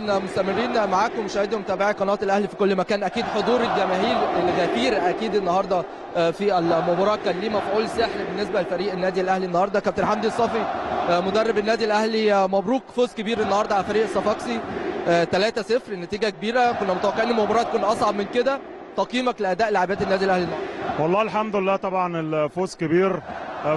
مستمرين معاكم مشاهدي ومتابعي قناة الأهلي في كل مكان. أكيد حضور الجماهير الغفير أكيد النهارده في المباراة. كان ليه مفعول سحر بالنسبة لفريق النادي الأهلي النهارده. كابتن حمدي الصافي مدرب النادي الأهلي مبروك. فوز كبير النهارده على فريق الصفاقسي 3-0 نتيجة كبيرة. كنا متوقعين المباراة تكون أصعب من كده. تقييمك لأداء لاعبات النادي الأهلي النهارده. والله الحمد لله طبعا الفوز كبير.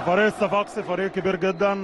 فريق الصفاقسي فريق كبير جدا.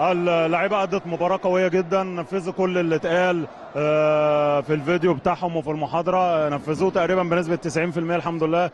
اللعيبه أدت مباراة قوية جدا نفذوا كل اللي اتقال في الفيديو بتاعهم وفي المحاضرة. نفذوه تقريبا بنسبة 90% الحمد لله.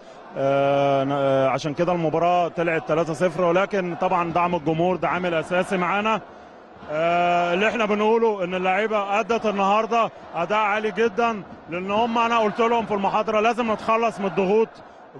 عشان كده المباراة طلعت 3-0 ولكن طبعا دعم الجمهور ده عامل اساسي معانا اللي إحنا بنقوله إن اللعيبة أدت النهارده أداء عالي جدا. لأن هم أنا قلت لهم في المحاضرة لازم نتخلص من الضغوط.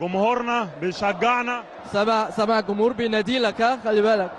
جمهورنا بيشجعنا. سامع سامع الجمهور بينادي لك ها خلي بالك.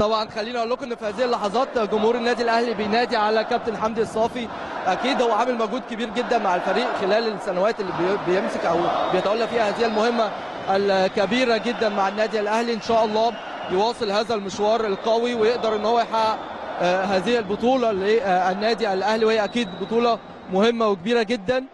طبعا خليني أقول لكم إن في هذه اللحظات جمهور النادي الأهلي بينادي على كابتن حمدي الصافي. أكيد هو عامل مجهود كبير جدا مع الفريق خلال السنوات اللي بيمسك أو بيتولى فيها هذه المهمة الكبيرة جدا مع النادي الأهلي. إن شاء الله يواصل هذا المشوار القوي ويقدر إن هو يحقق هذه البطولة للنادي الأهلي. وهي أكيد بطولة مهمة وكبيرة جدا.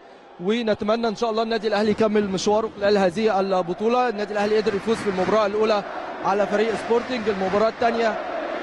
ونتمنى إن شاء الله النادي الأهلي يكمل مشواره خلال هذه البطولة. النادي الأهلي قدر يفوز في المباراة الأولى على فريق سبورتنج. المباراة الثانية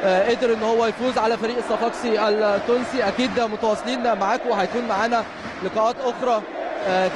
قدر إن هو يفوز على فريق الصفاقسي التونسي. أكيد متواصلين معاكم وهيكون معانا لقاءات أخرى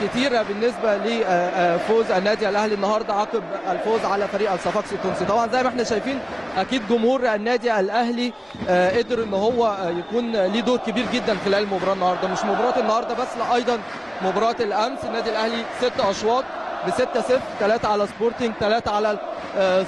كتيرة بالنسبة لفوز النادي الأهلي النهاردة عقب الفوز على فريق الصفاقسي التونسي. طبعا زي ما إحنا شايفين أكيد جمهور النادي الأهلي قدر إن هو يكون ليه دور كبير جدا خلال المباراة النهاردة. مش مباراة النهاردة بس لا أيضا مباراة الأمس. النادي الأهلي ست أشواط. بستة صفر ثلاثة على سبورتنج ثلاثة على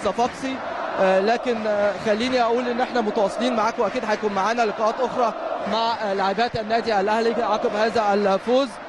صفاقسي. لكن خليني أقول إن إحنا متواصلين معاكم وأكيد هيكون معانا لقاءات أخرى مع لاعبات النادي الأهلي عقب هذا الفوز.